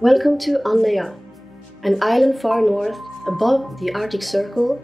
Welcome to Andøya, an island far north above the Arctic Circle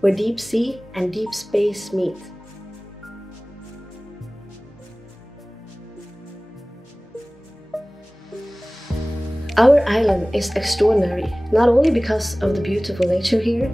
where deep sea and deep space meet. Our island is extraordinary, not only because of the beautiful nature here,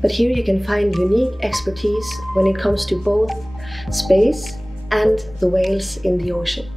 but here you can find unique expertise when it comes to both space and the whales in the ocean.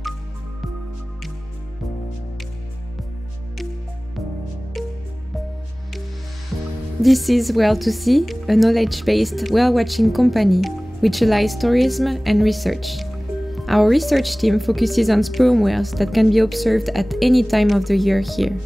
This is Whale2Sea, a knowledge based whale watching company which allies tourism and research. Our research team focuses on sperm whales that can be observed at any time of the year here.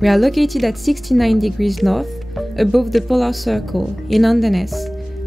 We are located at 69 degrees north, above the polar circle, in Andenes,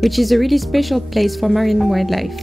which is a really special place for marine wildlife.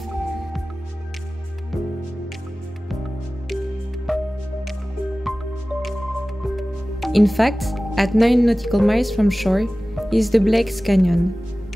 In fact, at 9 nautical miles from shore is the Bleik's Canyon,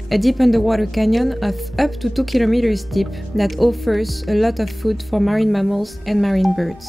a deep underwater canyon of up to 2 kilometers deep that offers a lot of food for marine mammals and marine birds,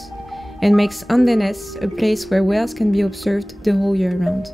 and makes Andenes a place where whales can be observed the whole year round.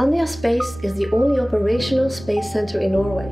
Andøya Space is the only operational space center in Norway.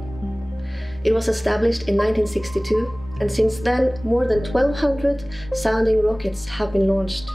It was established in 1962, and since then, more than 1,200 sounding rockets have been launched.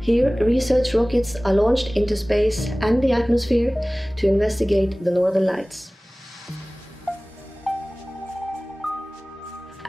Here, research rockets are launched into space and the atmosphere to investigate the northern lights.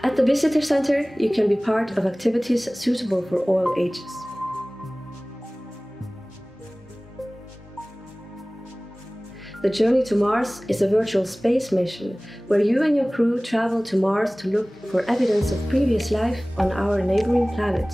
At the visitor center, you can be part of activities suitable for all ages. The Journey to Mars is a virtual space mission where you and your crew travel to Mars to look for evidence of previous life on our neighboring planet.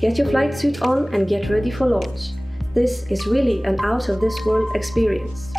Get your flight suit on and get ready for launch. This is really an out of this world experience.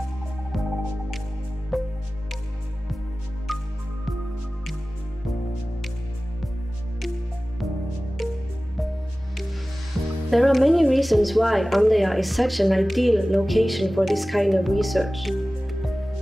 There are many reasons why Andøya is such an ideal location for this kind of research.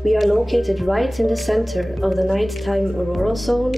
We are located right in the center of the nighttime auroral zone,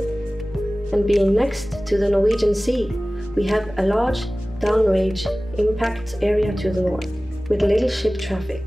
and being next to the Norwegian Sea, we have a large downrange impact area to the north, with little ship traffic.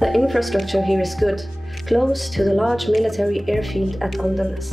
The infrastructure here is good, close to the large military airfield at Andenes.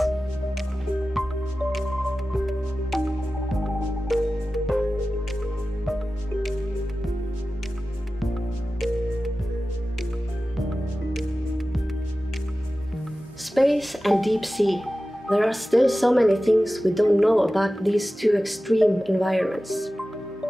Space and deep sea. There are still so many things we don't know about these two extreme environments.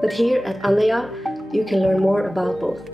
But here at Andøya, you can learn more about both.